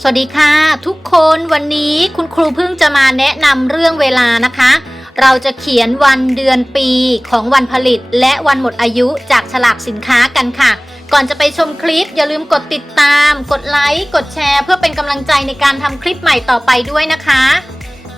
สวัสดีค่ะ ทุกคนวันนี้คุณครูเพิ่งจะมาแนะนำเรื่องเวลานะคะ เราจะเขียนวันเดือนปีของวันผลิต และวันหมดอายุจากฉลากสินค้ากันค่ะ ก่อนจะไปชมคลิปอย่าลืมกดติดตาม กดไลค์กดแชร์เพื่อเป็นกำลังใจในการทำคลิปใหม่ต่อไปด้วยนะคะ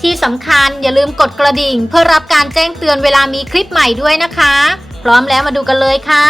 ที่สำคัญอย่าลืมกดกระดิ่ง เพื่อรับการแจ้งเตือนเวลามีคลิปใหม่ด้วยนะคะ พร้อมแล้วมาดูกันเลยค่ะ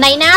ในหน้า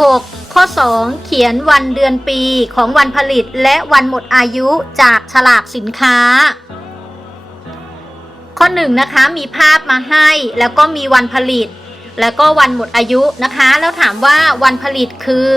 46 ข้อ 2 เขียนวันเดือนปีของวันผลิตและวันหมดอายุจากฉลากสินค้า ข้อ1นะคะมีภาพมาให้แล้วก็มีวันผลิต แล้วก็วันหมดอายุนะคะ แล้วถามว่าวันผลิตคือ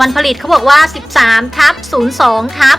วันผลิตเขาบอกว่า 13ทับ02ทับ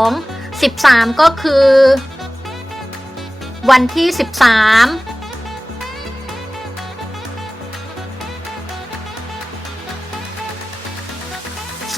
62 13 ก็คือ วันที่ 13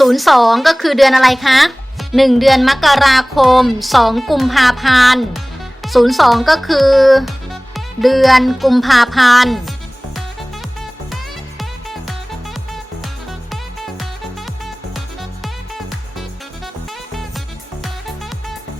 02 ก็คือเดือนอะไรคะ 1 เดือนมกราคม 2 กุมภาพันธ์ 02 ก็คือ เดือนกุมภาพันธ์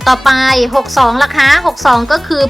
ต่อไป 62ละคะ 62 ก็คือ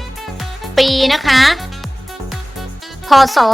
ปีนะคะ พศ 2562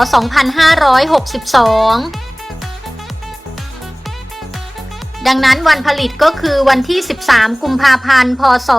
ดังนั้นวันผลิตก็คือวันที่ 13 กุมภาพันธ์ พศ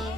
2562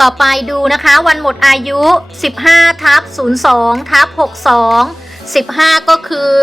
ต่อไปดูนะคะวันหมดอายุ 15ทับ02ทับ62 15 ก็คือ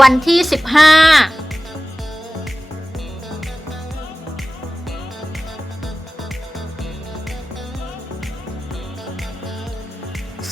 วันที่ 15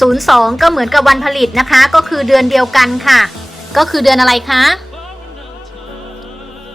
02 ก็เหมือนกับวันผลิตนะคะ ก็คือเดือนเดียวกันค่ะ ก็คือเดือนอะไรคะ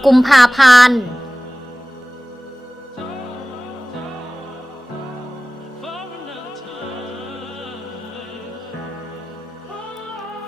กุมภาพันธ์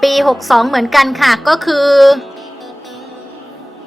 ปี 62 เหมือนกันค่ะ ก็คือ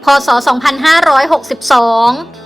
พศ 2562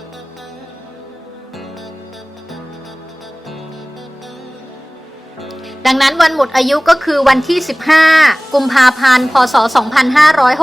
วันหมดอายุก็คือวันที่ 15 กุมภาพันธ์ พศ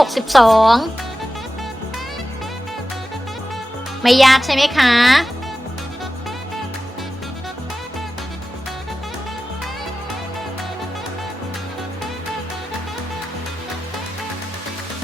2562 ไม่ยากใช่ไหมคะ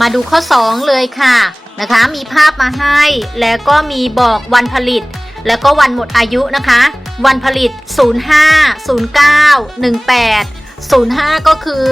มาดูข้อ 2 เลยค่ะนะคะ มีภาพมาให้ แล้วก็มีบอกวันผลิต แล้วก็วันหมดอายุนะคะ วันผลิต 05 09 18 05 ก็คือ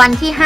วันที่ 5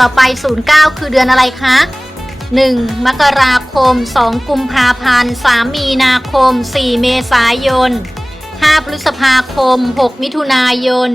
ต่อไป 09 คือเดือนอะไรคะ 1. มกราคม 2 กุมภาพันธ์ 3 มีนาคม 4 เมษายน 5 พฤษภาคม 6 มิถุนายน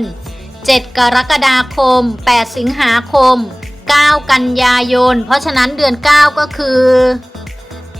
7 กรกฎาคม 8 สิงหาคม 9 กันยายน เพราะฉะนั้นเดือน 9 ก็คือ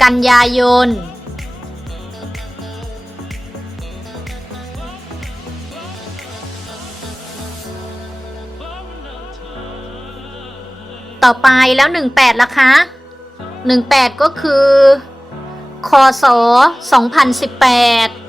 กันยายน ต่อไปแล้ว 18ล่ะคะ 18 ก็คือ คศ 2018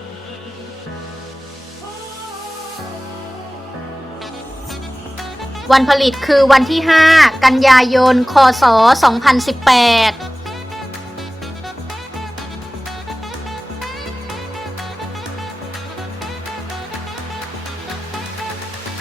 วันผลิตคือวันที่ 5 กันยายน คศ 2018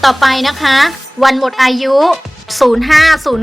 ต่อไปนะคะ วันหมดอายุ 05 09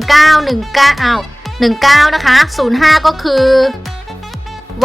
19อ้าว19 นะคะ 05 ก็คือ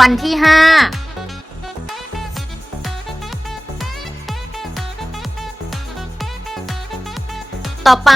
วันที่ 5 ต่อไป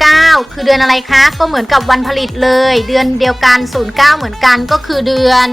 09 คือเดือนอะไรคะ ก็เหมือนกับวันผลิตเลย เดือนเดียวกัน 09 เหมือนกันก็คือเดือน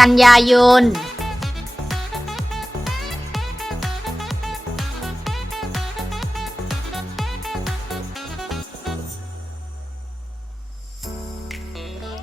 กันยายน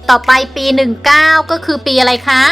ต่อไปปี 19 ก็คือปีอะไรคะ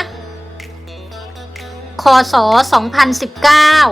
คศ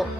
2019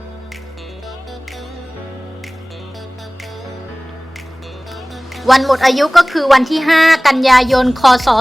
วันหมดอายุก็คือวันที่ 5 กันยายน คศ 2019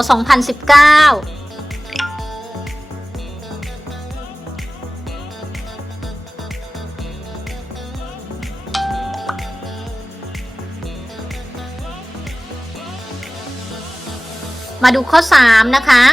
มาดูข้อ 3 นะคะ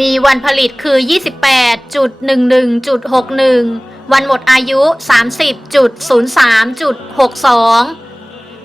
มีวันผลิตคือ 28.11.61 วันหมดอายุ 30.03.62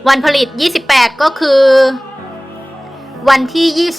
วันผลิต 28 ก็คือ วันที่ 28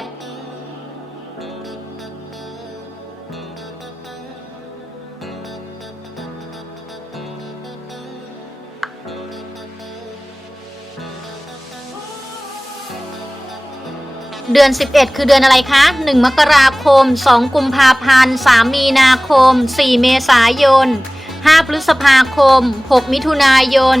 เดือน 11 คือเดือนอะไรคะ 1 มกราคม 2 กุมภาพันธ์ 3 มีนาคม 4 เมษายน 5 พฤษภาคม 6 มิถุนายน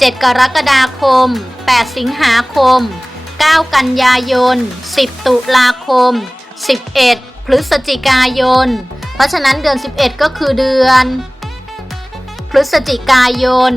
7 กรกฎาคม 8 สิงหาคม 9 กันยายน 10 ตุลาคม 11 พฤศจิกายน เพราะฉะนั้นเดือน 11 ก็คือเดือน พฤศจิกายน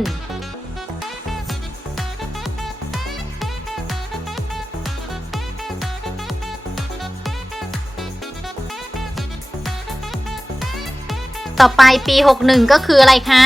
ต่อไปปี 61 ก็คืออะไรคะ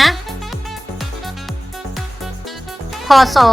พศ 2561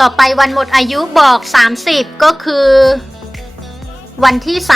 ต่อไปวันหมดอายุบอก 30 ก็คือ วันที่ 30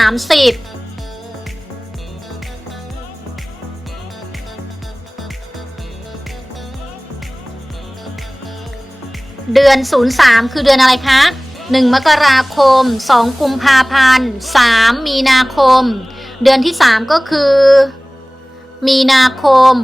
เดือน 03 คือเดือนอะไรคะ 1 มกราคม 2 กุมภาพันธ์ 3 มีนาคม เดือนที่ 3 ก็คือ มีนาคม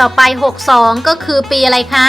ต่อไป 62 ก็คือปีอะไรคะ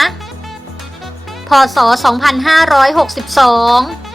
พศ 2562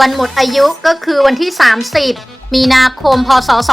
วันหมดอายุก็คือวันที่ 30 มีนาคม พศ 2562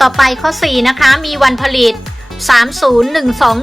ต่อไปข้อ 4 นะคะ มีวันผลิต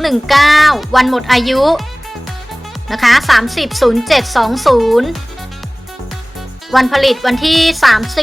301219 วันหมดอายุ นะคะ 300720 วันผลิตวันที่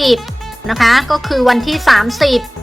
30 นะคะ ก็คือวันที่ 30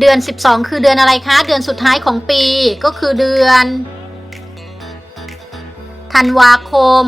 เดือน 12 คือเดือนอะไรคะ เดือนสุดท้ายของปีก็คือเดือน ธันวาคม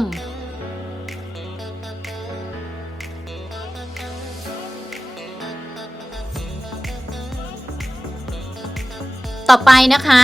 ต่อไปนะคะ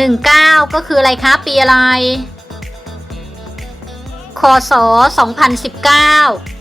19 ก็คืออะไรคะ ปีอะไร คศ 2019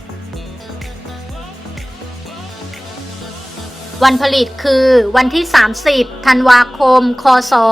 วันผลิตคือวันที่ 30 ธันวาคม คศ 2019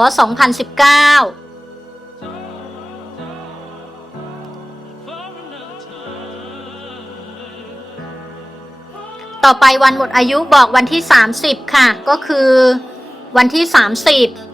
ต่อไปวันหมดอายุบอกวันที่ 30 ค่ะ ก็คือวันที่ 30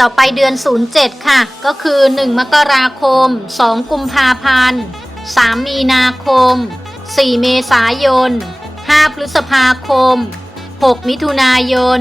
ต่อไปเดือน 07 ค่ะ ก็คือ 1 มกราคม 2 กุมภาพันธ์ 3 มีนาคม 4 เมษายน 5 พฤษภาคม 6 มิถุนายน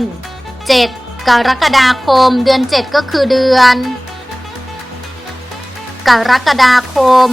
7 กรกฎาคม เดือน 7 ก็คือเดือน กรกฎาคม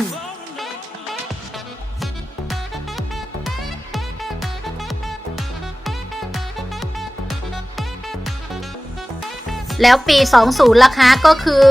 แล้วปี 20 ราคาก็คือ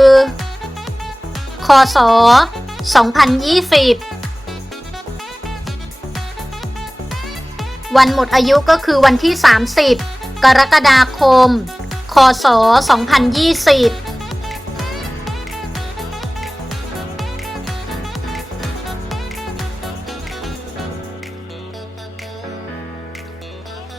คศ 2020 วันหมดอายุก็คือวันที่ 30 กรกฎาคม คศ 2020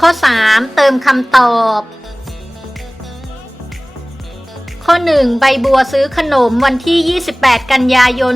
ข้อ 3 เติมคำตอบ ข้อ 1 ใบบัวซื้อขนมวันที่ 28 กันยายน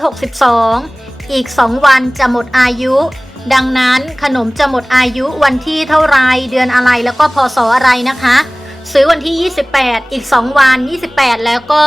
2562 อีก 2 วันจะหมดอายุ ดังนั้นขนมจะหมดอายุวันที่เท่าไรเดือนอะไรแล้วก็พศอะไรนะคะ ซื้อวันที่ 28 อีก 2 วัน 28 แล้วก็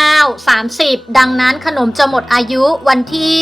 29 30 ดังนั้นขนมจะหมดอายุวันที่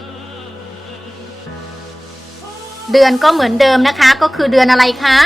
30เดือนก็เหมือนเดิมนะคะ ก็คือเดือนอะไรคะ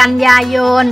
กันยายน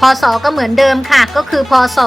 พศก็เหมือนเดิมค่ะ ก็คือพศ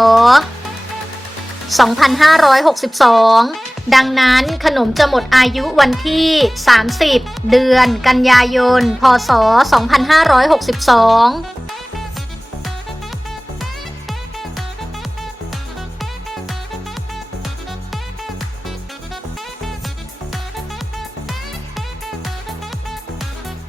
2562 ดังนั้นขนมจะหมดอายุวันที่ 30 เดือน กันยายน พศ 2562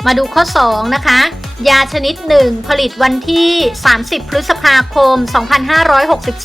มาดูข้อ 2 นะคะ ยาชนิดหนึ่งผลิตวันที่ 30 พฤษภาคม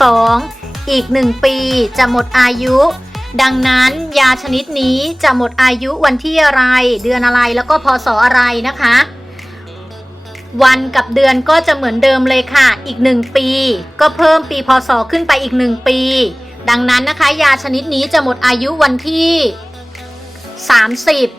2562 อีก 1 ปีจะหมดอายุ ดังนั้นยาชนิดนี้จะหมดอายุวันที่อะไร เดือนอะไรแล้วก็พศอะไรนะคะ วันกับเดือนก็จะเหมือนเดิมเลยค่ะ อีก 1 ปี ก็เพิ่มปีพศขึ้นไปอีก 1 ปี ดังนั้นนะคะ ยาชนิดนี้จะหมดอายุวันที่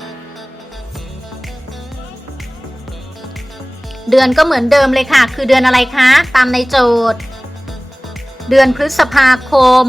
30 เดือนก็เหมือนเดิมเลยค่ะ คือเดือนอะไรคะ ตามในโจทย์ เดือนพฤษภาคม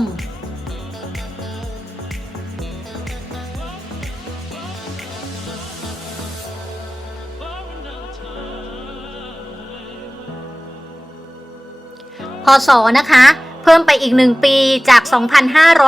พศนะคะ เพิ่มไปอีก 1 ปีจาก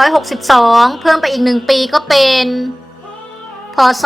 2,562 เพิ่มไปอีก 1 ปีก็เป็น พศ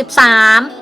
2563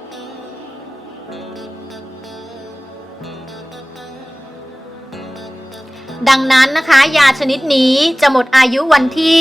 ดังนั้นนะคะ ยาชนิดนี้จะหมดอายุวันที่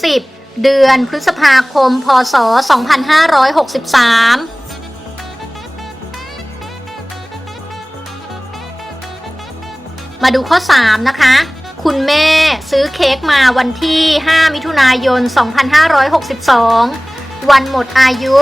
30 เดือนพฤษภาคม พศ 2563มาดูข้อ 3 นะคะ คุณแม่ซื้อเค้กมาวันที่ 5 มิถุนายน 2562 วันหมดอายุ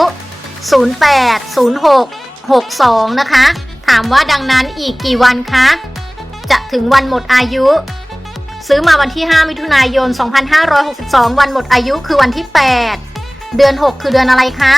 0806 62 นะคะ ถามว่าดังนั้นอีกกี่วันคะ จะถึงวันหมดอายุ ซื้อมาวันที่ 5 มิถุนายน 2562 วันหมดอายุคือวันที่ 8 เดือน 6 คือเดือนอะไรคะ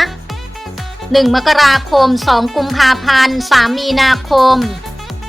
1 มกราคม 2 กุมภาพันธ์ 3 มีนาคม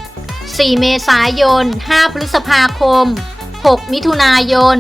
4 เมษายน 5 พฤษภาคม 6 มิถุนายน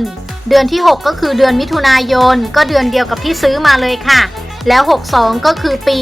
เดือนที่ 6 ก็คือเดือนมิถุนายน ก็เดือนเดียวกับที่ซื้อมาเลยค่ะ แล้ว 62 ก็คือปี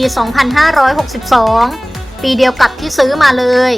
2562 ปีเดียวกับที่ซื้อมาเลย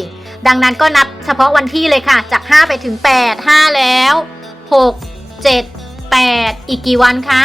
ดังนั้นก็นับเฉพาะวันที่เลยค่ะ จาก 5 ไปถึง 8 5 แล้ว 6 7 8 อีกกี่วันคะ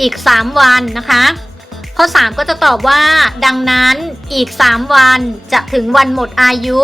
อีก 3 วันนะคะ ข้อ 3 ก็จะตอบว่า ดังนั้นอีก 3 วันจะถึงวันหมดอายุ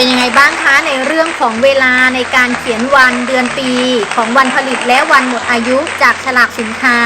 เป็นยังไงบ้างคะในเรื่องของเวลาในการเขียนวันเดือนปี ของวันผลิตและวันหมดอายุจากฉลากสินค้า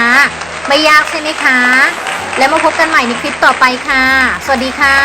ไม่ยากใช่ไหมคะ แล้วมาพบกันใหม่ในคลิปต่อไปค่ะ สวัสดีค่ะ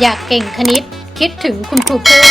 อยากเก่งคณิตคิดถึงคุณครูพึ่ง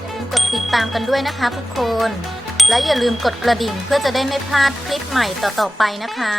อย่าลืมกดติดตามกันด้วยนะคะทุกคน และอย่าลืมกดกระดิ่งเพื่อจะได้ไม่พลาดคลิปใหม่ต่อๆไปนะคะ